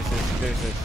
There's this. There's this.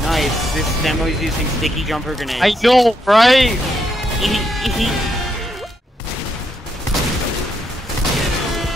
Nice. This demo's using sticky jumper grenades. I know, right?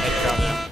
Headshot.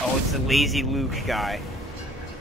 Oh, it's the lazy Luke guy.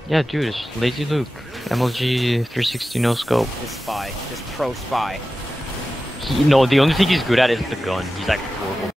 Yeah, dude, it's Lazy Luke. MLG 360 no scope. This spy. This pro spy. He, no, the only thing he's good at is the gun. He's like horrible.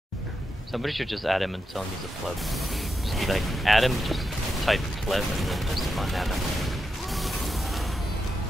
Somebody should just add him and tell him he's a pleb. Just be like, add him, just type pleb and then just come on, add him.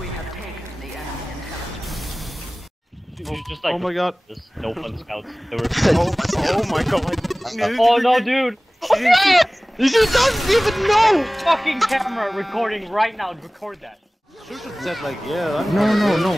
We have taken the enemy intelligence. Dude, he's just like, Oh my god. this no fun scouts. They were. Oh, oh my god. oh no, dude! He doesn't even know! Fucking camera recording right now. Record that. Should've said like, yeah, I'm No, no, no.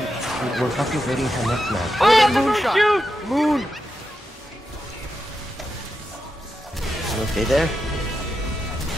We're fucking waiting for next match. Oh, moonshot. shoot! Moon! You okay there?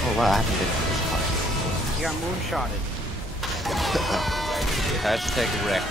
Oh wow, I haven't been to this part. You got moonshotted. Hashtag wreck.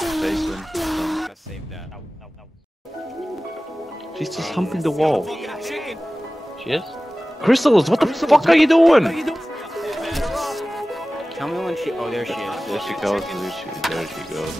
Basement. Save that. She's just humping the wall. She is? Crystals, what the fuck are you doing? Tell me when she. Oh, there she is. There she goes, there she, there she goes.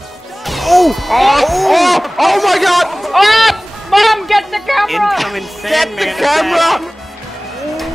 Oh! Oh! Oh my god! Ah! Mom, get the camera! Incoming Get Sandman the camera!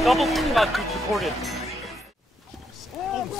Double shot dude,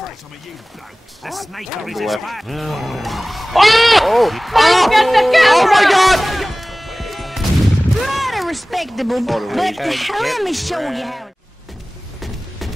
recorded. The oh, sniper On is the his back. Oh! Mom, get the camera! Oh my god! Not a respectable, Oh, the but uh, let me show you how.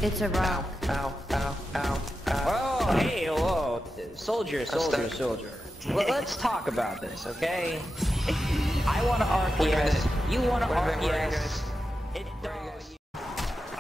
It's a rock. Ow, ow, ow, ow. Oh, hey, hello. Soldier, soldier, soldier. Well, let's talk about this, okay? I want to RPS. You want to RPS. It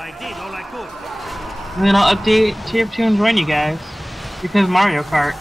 I did all I could. And then I'll update TF2 and join you guys. Because Mario Kart.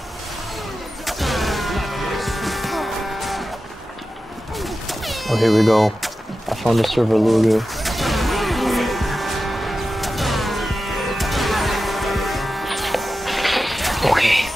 Oh, here we go. I found the server logo. Okay,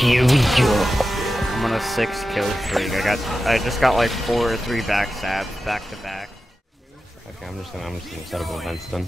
here we go. I'm on a six kill streak. I got. I just got like four or three back stabs back to back. Okay, I'm just gonna, I'm just gonna set up events then.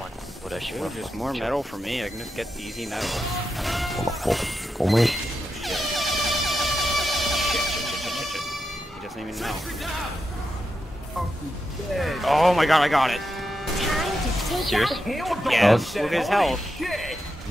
One. What I should Ooh, just more metal for me. I can just get easy metal. Oh, oh, oh, oh my. Shit, shit, shit, shit, shit, shit. He doesn't even know. Oh my god, I got it. Serious? Yes, oh. look at his health.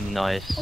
Nice.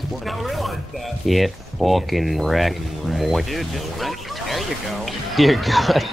Get fucking wrecked, moist. Dude, just wrench. There you go. Dear God.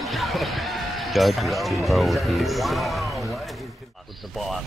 Judge is too pro with these. With the boss.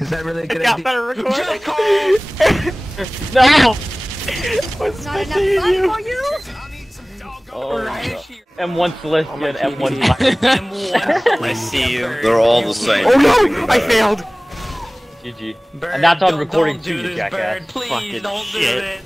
Is that really a good Got idea? better recording. No! What's Not enough fun for you? M1 Celestian, M1 I see you. They're all the same. Oh no! I failed. GG. And that's on recording too, you jackass. Please Fucking don't shit. do it.